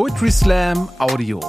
Poetry Slam Audio.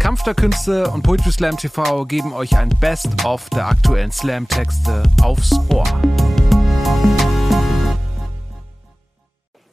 Kampf der Künste und Poetry Slam TV geben euch ein Best-of der aktuellen Slam-Texte aufs Ohr.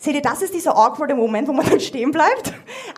Seht ihr, das ist dieser awkward Moment, wo man dann stehen bleibt.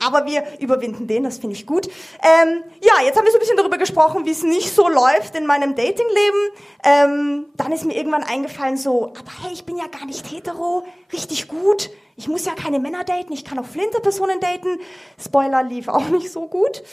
Aber wir überwinden den, das finde ich gut. Ähm, ja, jetzt haben wir so ein bisschen darüber gesprochen, wie es nicht so läuft in meinem Datingleben. Ähm, dann ist mir irgendwann eingefallen so, aber hey, ich bin ja gar nicht hetero, richtig gut. Ich muss ja keine Männer daten, ich kann auch Flinterpersonen daten. Spoiler lief auch nicht so gut.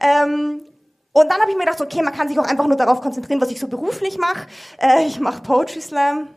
Ähm, und dann habe ich mir gedacht, okay, man kann sich auch einfach nur darauf konzentrieren, was ich so beruflich mache. Äh, ich mache Poetry Slam.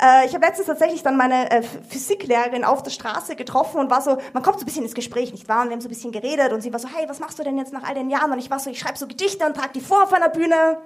Äh, ich habe letztens tatsächlich dann meine äh, Physiklehrerin auf der Straße getroffen und war so, man kommt so ein bisschen ins Gespräch, nicht wahr? Und wir haben so ein bisschen geredet und sie war so, hey, was machst du denn jetzt nach all den Jahren? Und ich war so, ich schreibe so Gedichte und trage die vor auf einer Bühne.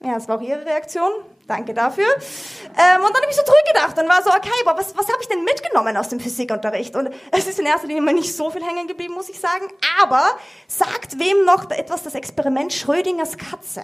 Ja, das war auch ihre Reaktion. Danke dafür. Ähm, und dann habe ich so zurückgedacht und war so, okay, aber was, was habe ich denn mitgenommen aus dem Physikunterricht? Und es ist in erster Linie mal nicht so viel hängen geblieben, muss ich sagen. Aber sagt wem noch etwas das Experiment Schrödingers Katze?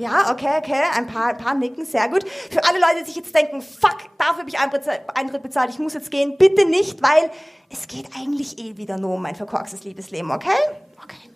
Ja, okay, okay, ein paar, ein paar nicken, sehr gut. Für alle Leute, die sich jetzt denken, fuck, dafür habe ich Eintritt bezahlt, ich muss jetzt gehen, bitte nicht, weil es geht eigentlich eh wieder nur um mein verkorkstes Liebesleben, okay? Okay.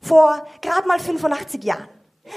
Vor gerade mal 85 Jahren.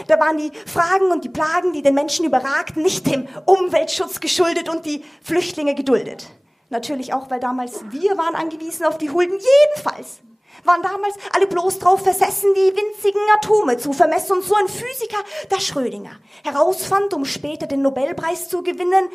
Da waren die Fragen und die Plagen, die den Menschen überragten, nicht dem Umweltschutz geschuldet und die Flüchtlinge geduldet. Natürlich auch, weil damals wir waren angewiesen auf die Hulden. Jedenfalls waren damals alle bloß drauf versessen, die winzigen Atome zu vermessen. Und so ein Physiker, der Schrödinger, herausfand, um später den Nobelpreis zu gewinnen,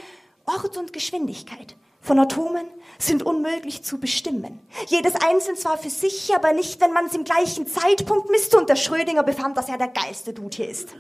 Ort und Geschwindigkeit von Atomen sind unmöglich zu bestimmen. Jedes einzeln zwar für sich, aber nicht, wenn man es im gleichen Zeitpunkt misst. Und der Schrödinger befand, dass er der geilste Dude hier ist.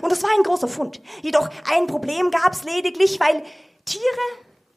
Und das war ein großer Fund. Jedoch ein Problem gab es lediglich, weil Tiere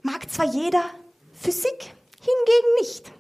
mag zwar jeder, Physik hingegen nicht.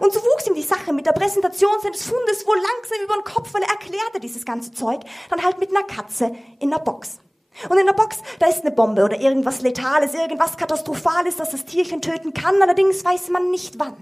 Und so wuchs ihm die Sache mit der Präsentation seines Fundes wohl langsam über den Kopf, weil er erklärte dieses ganze Zeug dann halt mit einer Katze in einer Box. Und in der Box, da ist eine Bombe oder irgendwas Letales, irgendwas Katastrophales, das das Tierchen töten kann, allerdings weiß man nicht wann.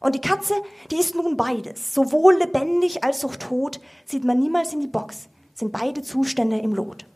Und die Katze, die ist nun beides. Sowohl lebendig als auch tot, sieht man niemals in die Box, sind beide Zustände im Lot.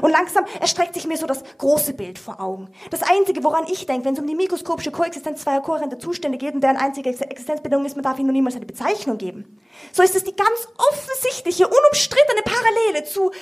Und langsam erstreckt sich mir so das große Bild vor Augen. Das Einzige, woran ich denke, wenn es um die mikroskopische Koexistenz zweier kohärenter Zustände geht und deren einzige Existenzbedingung ist, man darf ihnen nur niemals eine Bezeichnung geben. So ist es die ganz offensichtliche, unumstrittene Parallele zu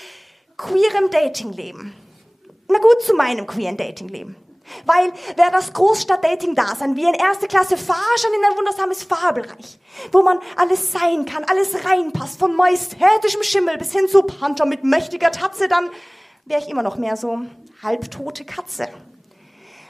queerem Datingleben. Na gut, zu meinem queeren Datingleben. Weil wer das Großstadt-Dating-Dasein wie in erste Klasse Fahrschein in ein wundersames Fabelreich, wo man alles sein kann, alles reinpasst, von majestätischem Schimmel bis hin zu Panther mit mächtiger Tatze, dann wäre ich immer noch mehr so halbtote Katze.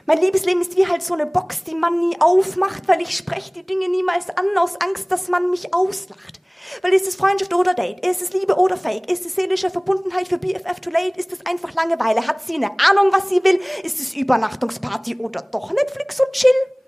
Mein Liebesleben ist wie halt so eine Box, die man nie aufmacht, weil ich spreche die Dinge niemals an aus Angst, dass man mich auslacht. Weil ist es Freundschaft oder Date? Ist es Liebe oder Fake? Ist es seelische Verbundenheit für BFF too late? Ist es einfach Langeweile? Hat sie eine Ahnung, was sie will? Ist es Übernachtungsparty oder doch Netflix und Chill?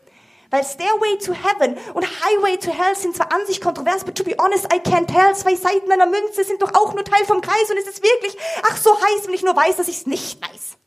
Weil Stairway to Heaven und Highway to Hell sind zwar an sich kontrovers, but to be honest, I can't tell. Zwei Seiten einer Münze sind doch auch nur Teil vom Kreis und es ist wirklich, ach so heiß, wenn ich nur weiß, dass ich es nicht weiß.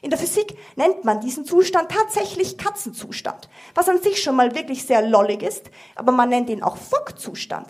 In der Physik nennt man diesen Zustand tatsächlich Katzenzustand, was an sich schon mal wirklich sehr lollig ist, aber man nennt ihn auch Fock-Zustand,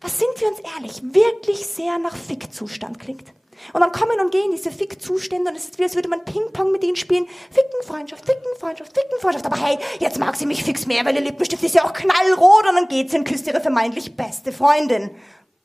was sind wir uns ehrlich, wirklich sehr nach Fick-Zustand klingt. Und dann kommen und gehen diese Fick-Zustände und es ist wie, als würde man Ping-Pong mit ihnen spielen. Ficken, Freundschaft, Ficken, Freundschaft, Ficken, Freundschaft. Aber hey, jetzt mag sie mich fix mehr, weil ihr Lippenstift ist ja auch knallrot und dann geht sie und küsst ihre vermeintlich beste Freundin.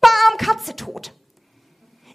Bam, Katze tot.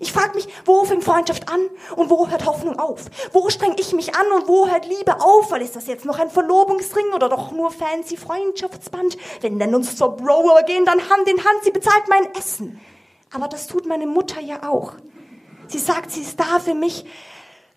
Ich frage mich, wo fängt Freundschaft an und wo hört Hoffnung auf? Wo streng ich mich an und wo hört Liebe auf? Weil ist das jetzt noch ein Verlobungsring oder doch nur fancy Freundschaftsband? Wenn denn uns zur Brower gehen, dann Hand in Hand, sie bezahlt mein Essen. Aber das tut meine Mutter ja auch. Sie sagt, sie ist da für mich,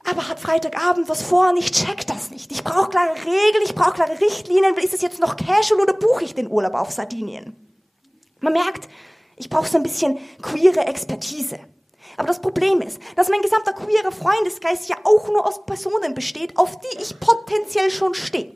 aber hat Freitagabend was vor und ich check das nicht. Ich brauche klare Regeln, ich brauche klare Richtlinien. Ist es jetzt noch casual oder buche ich den Urlaub auf Sardinien? Man merkt, ich brauche so ein bisschen queere Expertise. Aber das Problem ist, dass mein gesamter queerer Freundesgeist ja auch nur aus Personen besteht, auf die ich potenziell schon stehe.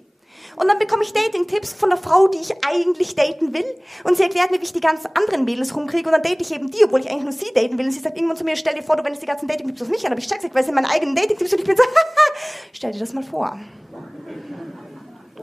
Und dann bekomme ich Dating-Tipps von der Frau, die ich eigentlich daten will. Und sie erklärt mir, wie ich die ganzen anderen Mädels rumkriege. Und dann date ich eben die, obwohl ich eigentlich nur sie daten will. Und sie sagt irgendwann zu mir, stell dir vor, du wendest die ganzen Dating-Tipps auf mich an. Aber ich check's nicht, weil sind meine eigenen Dating-Tipps. Und ich bin so, stell dir das mal vor.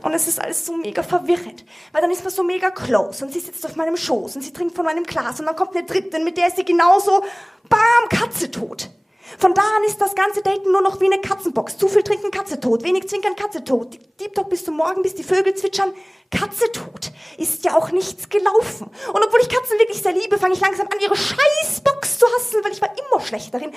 Und es ist alles so mega verwirrend. Weil dann ist man so mega close und sie sitzt auf meinem Schoß und sie trinkt von meinem Glas und dann kommt eine dritte, mit der ist sie genauso, bam, Katze tot. Von da an ist das ganze Daten nur noch wie eine Katzenbox. Zu viel trinken, Katze tot. Wenig zwinkern, Katze tot. Deep Talk bis zum Morgen, bis die Vögel zwitschern, Katze tot. Ist ja auch nichts gelaufen. Und obwohl ich Katzen wirklich sehr liebe, fange ich langsam an, ihre Scheißbox zu hassen, weil ich war immer schlecht darin,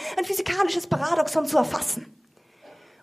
ein physikalisches Paradoxon zu erfassen.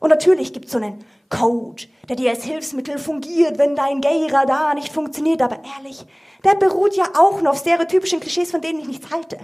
Und natürlich gibt's so einen Code, der dir als Hilfsmittel fungiert, wenn dein Gay-Radar nicht funktioniert. Aber ehrlich, der beruht ja auch nur auf stereotypischen Klischees, von denen ich nichts halte.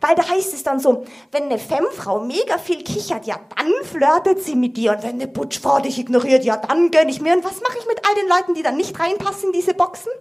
Weil da heißt es dann so, wenn eine Femmefrau mega viel kichert, ja, dann flirtet sie mit dir. Und wenn eine Butchfrau dich ignoriert, ja, dann gönn ich mir. Und was mache ich mit all den Leuten, die dann nicht reinpassen in diese Boxen?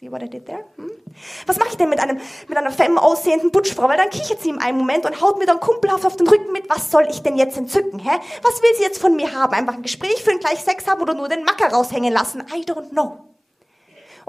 See what I did there? Hm? Was mache ich denn mit einem mit einer femme aussehenden Butchfrau? Weil dann kichert sie im einen Moment und haut mir dann kumpelhaft auf den Rücken mit. Was soll ich denn jetzt entzücken? Hä? Was will sie jetzt von mir haben? Einfach ein Gespräch führen, gleich Sex haben oder nur den Macker raushängen lassen? I don't know.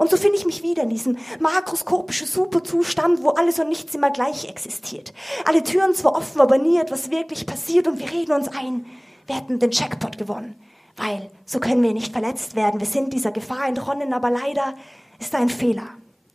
Und so finde ich mich wieder in diesem makroskopischen Superzustand, wo alles und nichts immer gleich existiert. Alle Türen zwar offen, aber nie etwas wirklich passiert und wir reden uns ein, wir hätten den Jackpot gewonnen. Weil so können wir nicht verletzt werden. Wir sind dieser Gefahr entronnen, aber leider ist da ein Fehler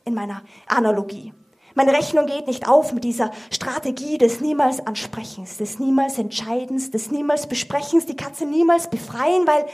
in meiner Analogie. Meine Rechnung geht nicht auf mit dieser Strategie des niemals Ansprechens, des niemals Entscheidens, des niemals Besprechens, die Katze niemals befreien, weil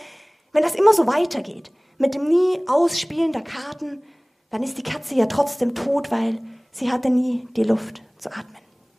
wenn das immer so weitergeht, mit dem nie Ausspielen der Karten, dann ist die Katze ja trotzdem tot, weil sie hatte nie die Luft zu atmen.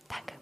Danke.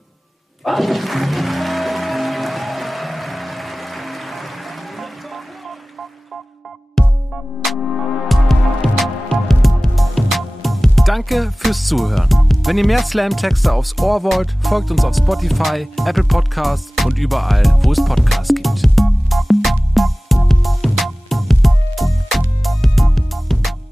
Danke fürs Zuhören. Wenn ihr mehr Slam-Texte aufs Ohr wollt, folgt uns auf Spotify, Apple Podcasts und überall, wo es Podcasts gibt.